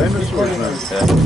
Kleine Schulden.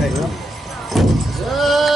Hey!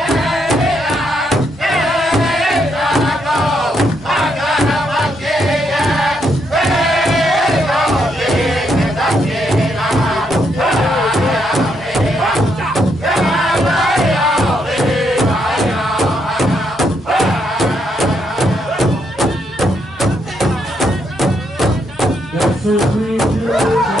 That's we do.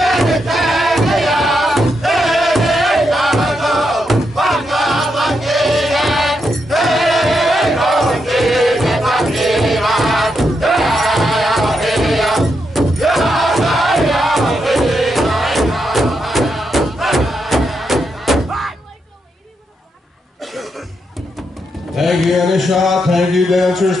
Thank you, Anisha. Thank you, dancers.